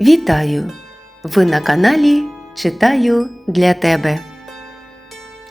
Вітаю! Ви на каналі Читаю для тебе.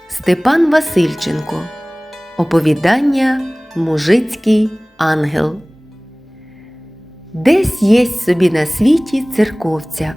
Степан Васильченко. Оповідання Мужицький ангел. Десь єсть собі на світі церковця,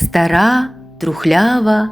стара, трухлява,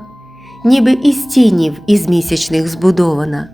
ніби із тінів із місячних збудована.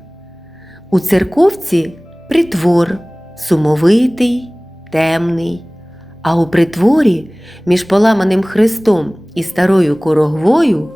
У церковці притвор сумовитий, темний, а у притворі між поламаним хрестом і старою корогвою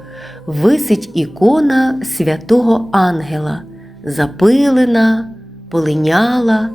висить ікона святого ангела, запилена, полиняла.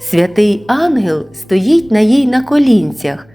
Святий ангел стоїть на їй на колінцях,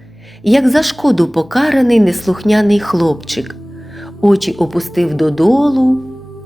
як за шкоду покараний неслухняний хлопчик, очі опустив додолу,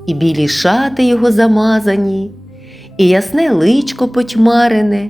і білі шати його замазані, і ясне личко потьмарене,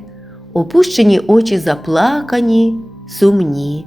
опущені очі заплакані, сумні.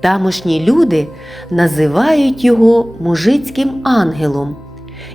Тамошні люди називають його мужицьким ангелом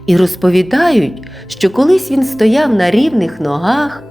і розповідають, що колись він стояв на рівних ногах,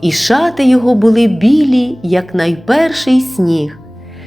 і шати його були білі, як найперший сніг.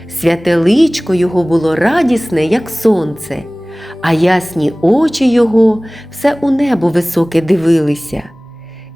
Святе личко його було радісне, як сонце, а ясні очі його все у небо високе дивилися.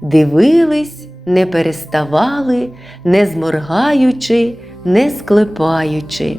Дивились, не переставали, не зморгаючи, не склепаючи.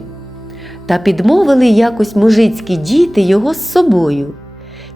Та підмовили якось мужицькі діти його з собою.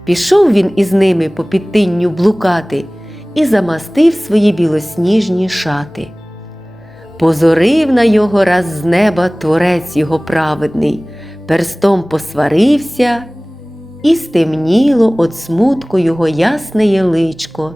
Пішов він із ними по підтинню блукати і замастив свої білосніжні шати. Позорив на його раз з неба творець його праведний, перстом посварився, і стемніло от смутку його ясне єличко.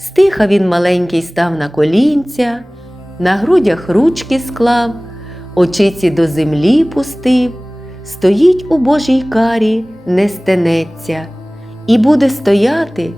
Стиха він маленький став на колінця, на грудях ручки склав, очиці до землі пустив, стоїть у Божій карі, не стенеться, і буде стояти,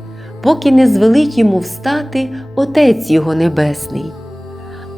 поки не звелить йому встати Отець його Небесний.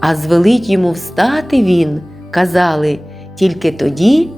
А звелить йому встати він, казали, тільки тоді,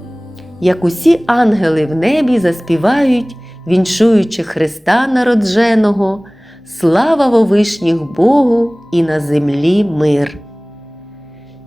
як усі ангели в небі заспівають, віншуючи Христа народженого, слава вовишніх Богу і на землі мир.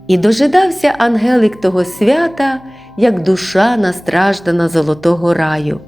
І дожидався ангелик того свята, як душа настраждана золотого раю.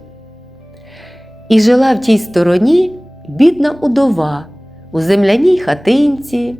І жила в тій стороні бідна удова у земляній хатинці,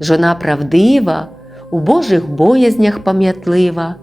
жона правдива, у Божих боязнях пам'ятлива,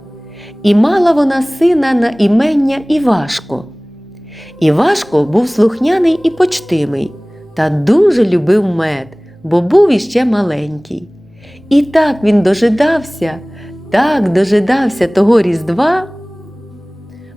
і мала вона сина на імення Івашко. Івашко був слухняний і почтимий, та дуже любив мед, бо був іще маленький. І так він дожидався, так дожидався того Різдва.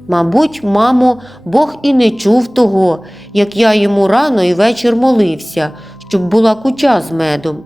Мабуть, мамо, Бог і не чув того, як я йому рано і вечір молився, щоб була куча з медом.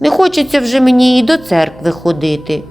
Не хочеться вже мені і до церкви ходити.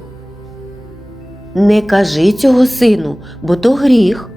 Не кажи цього, сину, бо то гріх,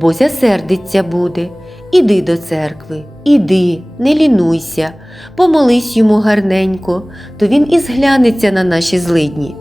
Бозя сердиться буде. Іди до церкви, іди, не лінуйся, помолись йому гарненько, то він і зглянеться на наші злидні.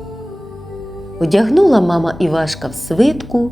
Одягнула мама Івашка в свитку,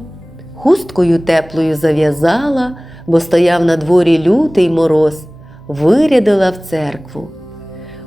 хусткою теплою зав'язала, бо стояв на дворі лютий мороз, вирядила в церкву.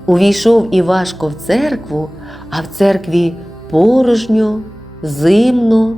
Увійшов Івашко в церкву, а в церкві порожньо, зимно,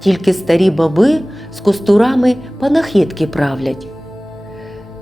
тільки старі баби з костурами панахидки правлять.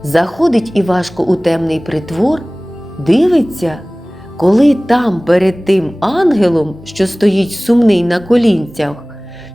Заходить Івашко у темний притвор, дивиться, коли там перед тим ангелом, що стоїть сумний на колінцях,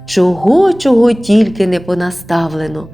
чого чого тільки не понаставлено.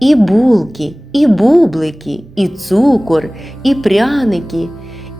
І булки, і бублики, і цукор, і пряники,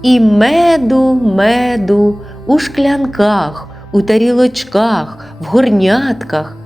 і меду, меду у шклянках, у тарілочках, в горнятках.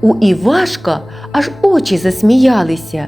У Івашка аж очі засміялися,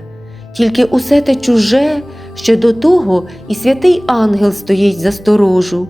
тільки усе те чуже, що до того і святий ангел стоїть за сторожу.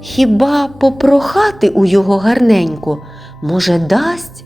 Хіба попрохати у його гарненько, може, дасть?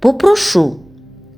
Попрошу,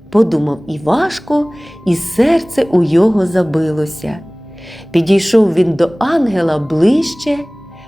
подумав Івашко, і серце у його забилося. Підійшов він до ангела ближче,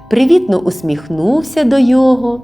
привітно усміхнувся до його,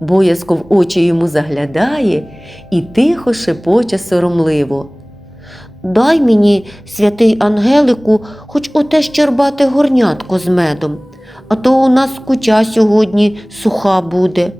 боязко в очі йому заглядає і тихо шепоче соромливо. Дай мені, святий Ангелику, хоч оте щербате горнятко з медом, а то у нас куча сьогодні суха буде.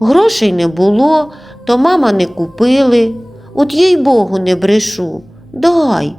Грошей не було, то мама не купили. От їй Богу не брешу. Дай.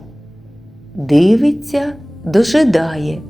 Дивиться, дожидає.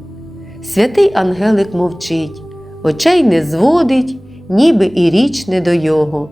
Святий Ангелик мовчить, очей не зводить, ніби і річ не до його.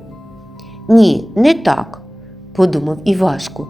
Ні, не так. подумав Івашко,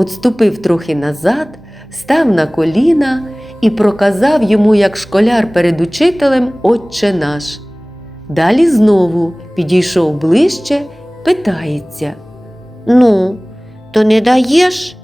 отступив трохи назад, став на коліна і проказав йому, як школяр перед учителем, Отче наш. Далі знову підійшов ближче, питається. Ну, то не даєш?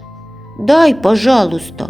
Дай, пожалуйста.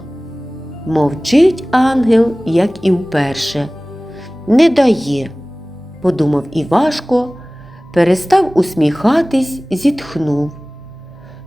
Мовчить ангел, як і вперше. Не дає. подумав Івашко, перестав усміхатись, зітхнув.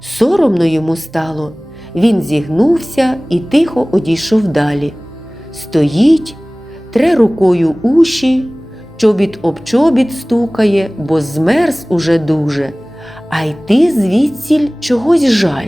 Соромно йому стало. Він зігнувся і тихо одійшов далі. Стоїть, тре рукою уші, чобіт об чобіт стукає, бо змерз уже дуже, а йти звідсіль чогось жаль.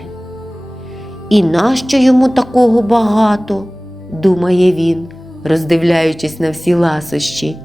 І нащо йому такого багато? думає він, роздивляючись на всі ласощі.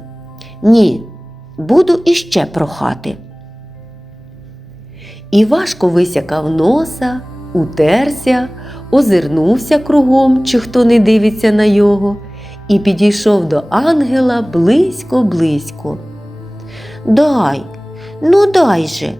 Ні, буду іще прохати. І важко висякав носа, утерся, озирнувся кругом, чи хто не дивиться на його, і підійшов до ангела близько-близько. Дай, ну дай же.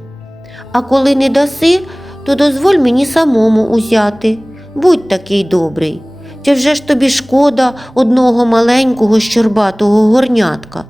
А коли не даси, то дозволь мені самому узяти. Будь такий добрий. Чи вже ж тобі шкода одного маленького щербатого горнятка?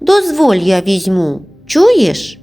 Дозволь я візьму, чуєш?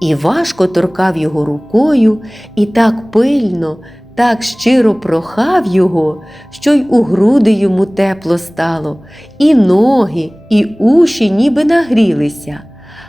І важко торкав його рукою і так пильно, так щиро прохав його, що й у груди йому тепло стало, і ноги, і уші ніби нагрілися,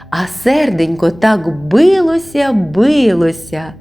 а серденько так билося, билося.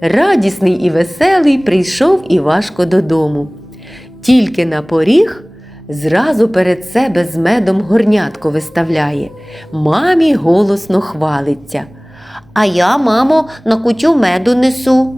Радісний і веселий прийшов Івашко додому. Тільки на поріг зразу перед себе з медом горнятко виставляє, мамі голосно хвалиться. А я, мамо, на кутю меду несу.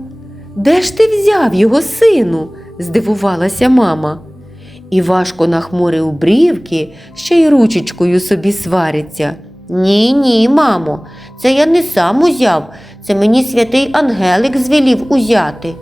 Де ж ти взяв його сину? здивувалася мама. І важко нахмурив брівки, ще й ручечкою собі свариться. Ні, ні, мамо, це я не сам узяв, це мені святий Ангелик звелів узяти.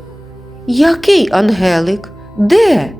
Який Ангелик? Де?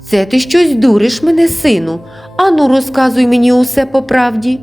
Це ти щось дуриш мене, сину. Ану, розказуй мені усе по правді.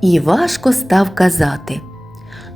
І важко став казати.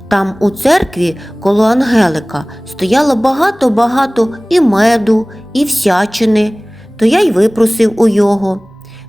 Там у церкві коло Ангелика стояло багато-багато і меду, і всячини, то я й випросив у його.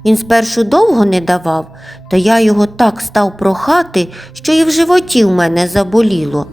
Він спершу довго не давав, та я його так став прохати, що і в животі в мене заболіло.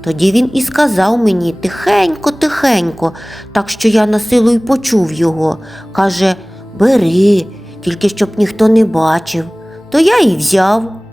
Тоді він і сказав мені тихенько, тихенько, так що я на силу й почув його. Каже, бери, тільки щоб ніхто не бачив. То я і взяв.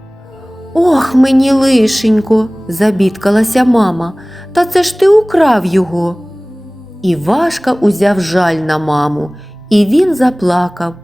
Ох, мені лишенько, забідкалася мама, та це ж ти украв його. І Важка узяв жаль на маму, і він заплакав.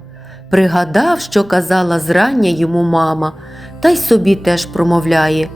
Пригадав, що казала зрання йому мама, та й собі теж промовляє.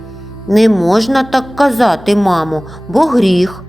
Не можна так казати, мамо, бо гріх.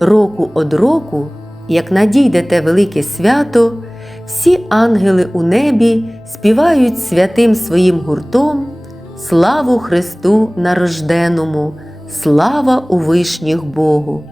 Року од року, як надійде те велике свято, всі ангели у небі співають святим своїм гуртом Славу Христу нарожденому, слава у вишніх Богу.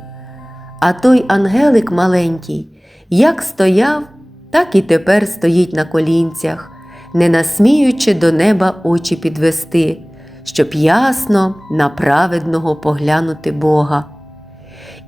А той ангелик маленький, як стояв, так і тепер стоїть на колінцях, не насміючи до неба очі підвести, щоб ясно на праведного поглянути Бога.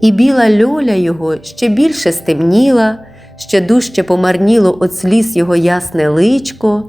І біла льоля його ще більше стемніла, ще дужче помарніло от сліз його ясне личко,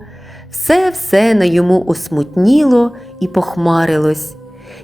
все все на йому усмутніло і похмарилось,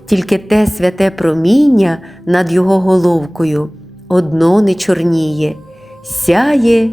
тільки те святе проміння над його головкою одно не чорніє, сяє,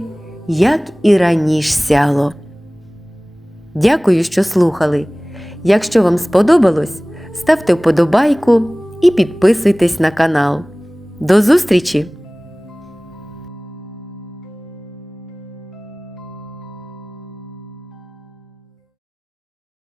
як і раніш сяло. Дякую, що слухали. Якщо вам сподобалось, ставте вподобайку і підписуйтесь на канал. До зустрічі!